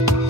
you